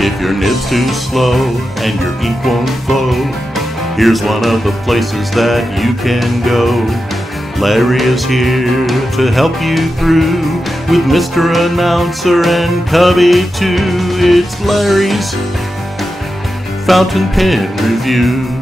If your nib's too slow and your ink won't flow, here's one of the places that you can go. Larry is here to help you through with Mr. Announcer and Cubby too. It's Larry's Fountain Pen Reviews.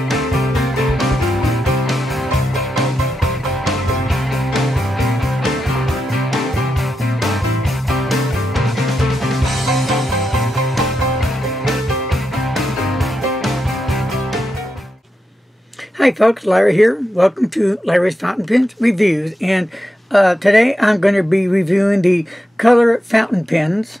Hi folks, Larry here. Welcome to Larry's Fountain Pens Reviews. And uh, today I'm going to be reviewing the Color Fountain Pens.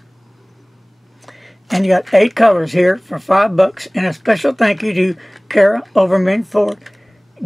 And you got eight colors here for five bucks. And a special thank you to Kara Overman for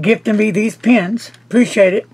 gifting me these pens. Appreciate it.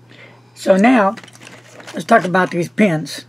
So now, let's talk about these pens.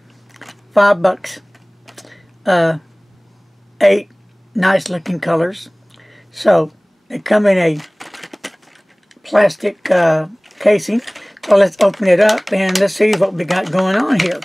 Five bucks. Uh, eight nice looking colors. So, they come in a plastic uh, casing. So let's open it up and let's see what we got going on here.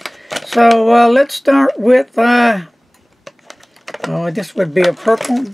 So uh, let's start with, uh, oh, this would be a purple.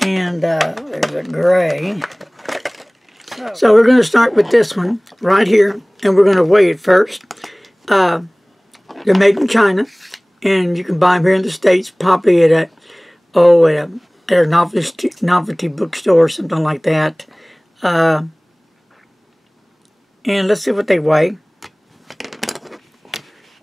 And uh, there's a gray. So, we're going to start with this one right here. And we're going to weigh it first. Uh, they're made in China. And you can buy them here in the States, probably at a, oh, at a, at a novelty, novelty bookstore or something like that. Uh, and let's see what they weigh.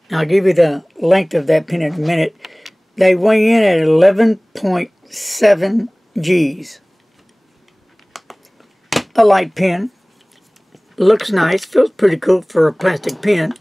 Now, I'll give you the length of that pen in a minute. They weigh in at 11.7 G's. A light pen. Looks nice. Feels pretty cool for a plastic pen.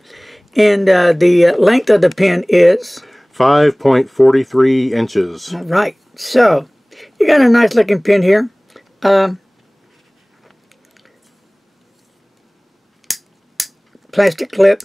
And uh, the length of the pen is? 5.43 inches. All right. So, you got a nice looking pen here. Um, plastic clip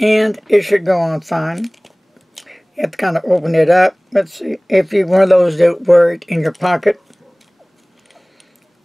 and it should go on fine. You have to kind of open it up. Let's see if you're one of those that wear it in your pocket.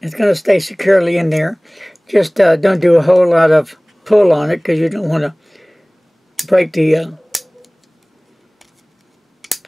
It's going to stay securely in there. Just uh, don't do a whole lot of pull on it because you don't want to break the uh,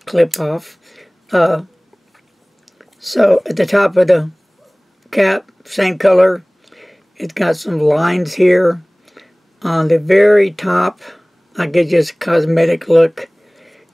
clip off. Uh, so at the top of the cap, same color. It's got some lines here on the very top I get just a cosmetic look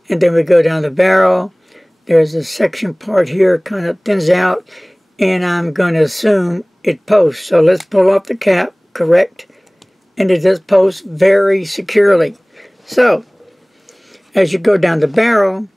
and then we go down the barrel. There's a section part here kind of thins out and I'm going to assume it posts. So let's pull off the cap correct and it does post very securely. So as you go down the barrel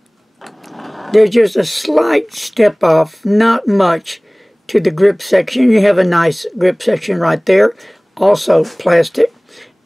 there's just a slight step off not much to the grip section. You have a nice grip section right there. Also plastic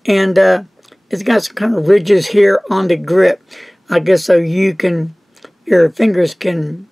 and uh, it's got some kind of ridges here on the grip. I guess so you can your fingers can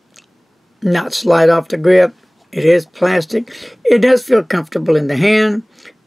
not slide off the grip. It is plastic. It does feel comfortable in the hand.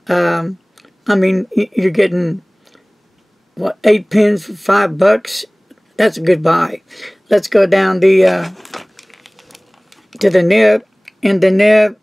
Um, I mean you're getting what eight pins for five bucks? That's a good buy. Let's go down the uh, to the nib and the nib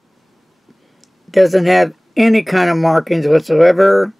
doesn't have any kind of markings whatsoever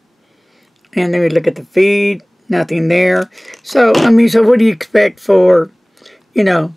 and then we look at the feed, nothing there. So, I mean, so what do you expect for, you know,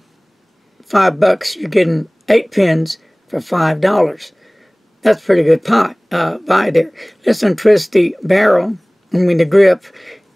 five bucks? You're getting eight pins for five dollars. That's pretty good pie, uh, buy there. Let's untwist the barrel, I mean the grip,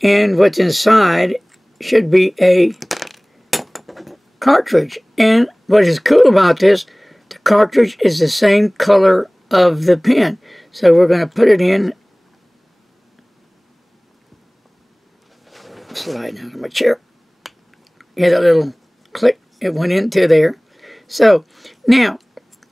and what's inside should be a cartridge. And what is cool about this, the cartridge is the same color of the pin. So we're going to put it in sliding out of my chair. Get a little click. It went into there. So, now,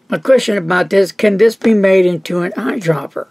a question about this. Can this be made into an eyedropper?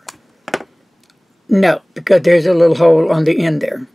No, because there's a little hole on the end there.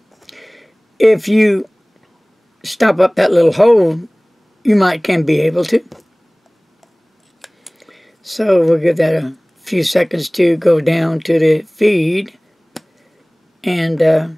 If you stop up that little hole, you might can be able to. So we'll give that a few seconds to go down to the feed. And uh,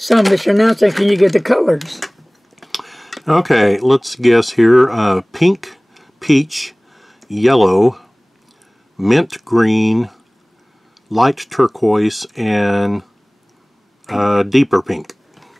So, Mr. Announcer, can you get the colors? Okay, let's guess here. Uh, pink, peach, yellow, mint green, light turquoise, and uh, deeper pink.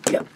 Yep.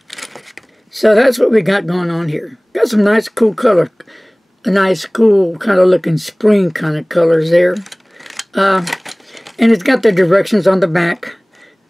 So that's what we got going on here. Got some nice cool color, a nice cool kind of looking spring kind of colors there. Uh, and it's got the directions on the back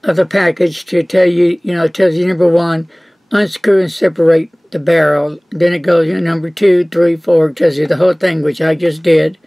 of the package to tell you, you know, it tells you number one, unscrew and separate the barrel. Then it goes, you know, number two, three, four, it tells you the whole thing, which I just did.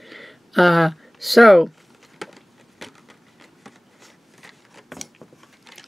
Uh, so,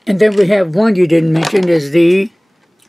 and then we have one you didn't mention is the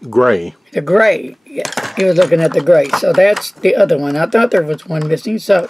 Gray. the gray. Yeah, he was looking at the gray. So that's the other one. I thought there was one missing. So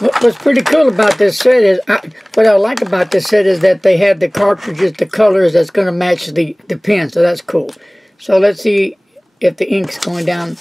what's pretty cool about this set is, I, what I like about this set is that they had the cartridges, the colors that's going to match the, the pen. So that's cool. So let's see if the ink's going down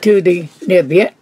to the nib yet.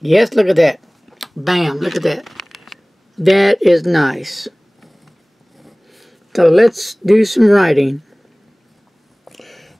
Yes, look at that. Bam, look at that. That is nice. So let's do some writing.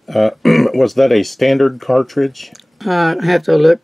Uh, Was that a standard cartridge? Uh, I have to look.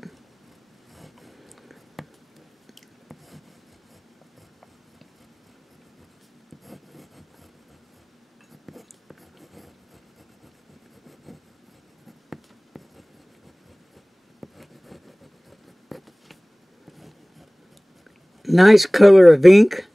Nice color of ink.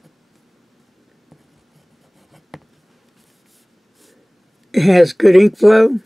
It has good ink flow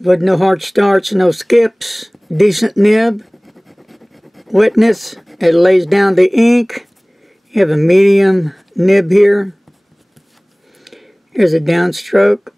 with no hard starts, no skips, decent nib, wetness, it lays down the ink. You have a medium nib here. Here's a downstroke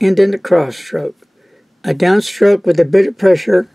and then the cross stroke. A downstroke with a bit of pressure,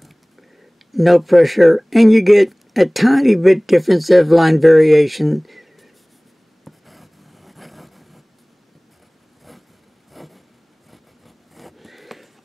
no pressure, and you get a tiny bit difference of line variation.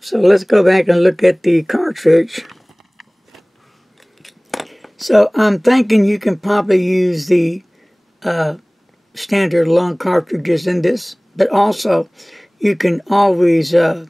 So let's go back and look at the cartridge. So I'm thinking you can probably use the uh, standard long cartridges in this, but also you can always uh,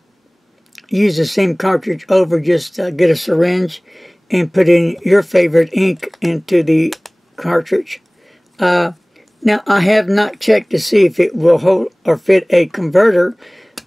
use the same cartridge over, just uh, get a syringe and put in your favorite ink into the cartridge. Uh, now I have not checked to see if it will hold or fit a converter.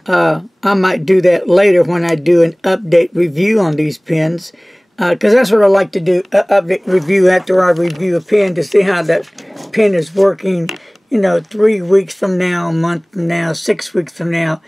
Uh, I might do that later when I do an update review on these pens because that's what I like to do, a update review after I review a pen to see how that pen is working, you know, three weeks from now, a month from now, six weeks from now,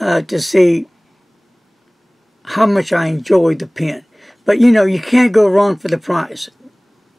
uh, to see how much I enjoy the pen. But, you know, you can't go wrong for the price.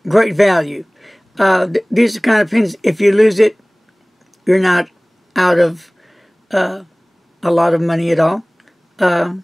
Great value. Uh, th these are the kind of pens, if you lose it, you're not out of uh, a lot of money at all. Uh,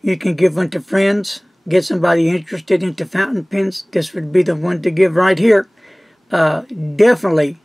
you can give one to friends, get somebody interested into fountain pens. This would be the one to give right here. Uh, definitely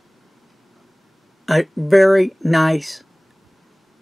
a very nice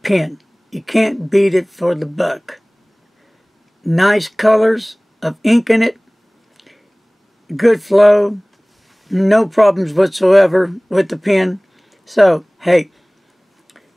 pen. You can't beat it for the buck. Nice colors of ink in it. Good flow. No problems whatsoever with the pen. So, hey,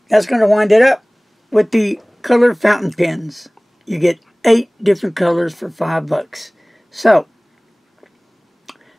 that's going to wind it up with the color fountain pens. You get eight different colors for five bucks. So,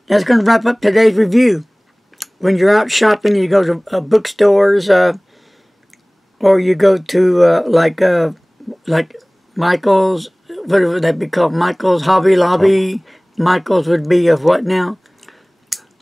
that's going to wrap up today's review. When you're out shopping, you go to uh, bookstores, uh, or you go to uh, like uh, like Michael's, what would that be called? Michael's Hobby Lobby. Michael's would be of what now?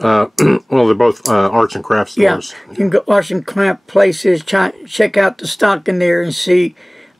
Uh, well, they're both uh, arts and crafts Yeah, stores. you can go arts and craft places, try, check out the stock in there and see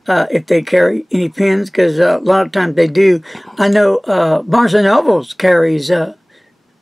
uh, if they carry any pins, because uh, a lot of times they do. I know uh, Barnes & Nobles carries uh,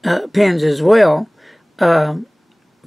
uh, pins as well. Um,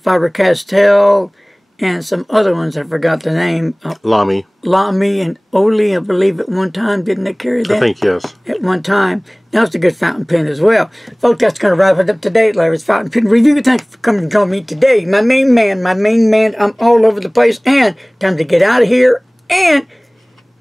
Faber-Castell and some other ones, I forgot the name. Uh, Lamy, Lamy and Oli, I believe at one time, didn't they carry that? I think yes. at one time. That was a good fountain pen as well. Folks, that's going to wrap it up today. Larry's Fountain Pen Review. Thanks for coming to join me today. My main man, my main man, I'm all over the place. And time to get out of here and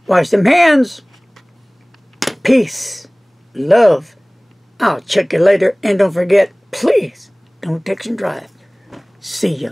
wash them hands. Peace. Love. I'll check you later. And don't forget, please, don't text and drive. See ya.